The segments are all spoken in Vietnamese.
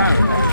down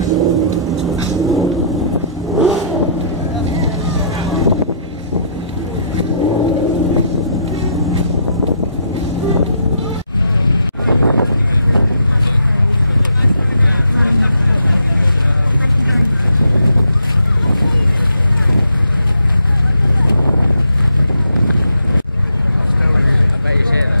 还有谁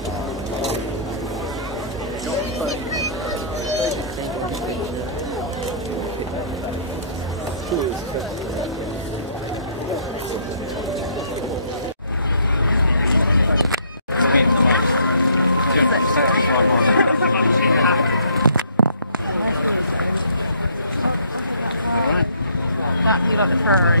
That you like the Ferrari.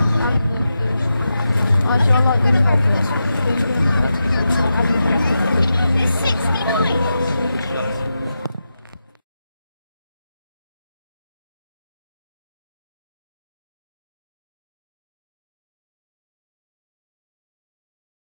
I sure like this. It's 69.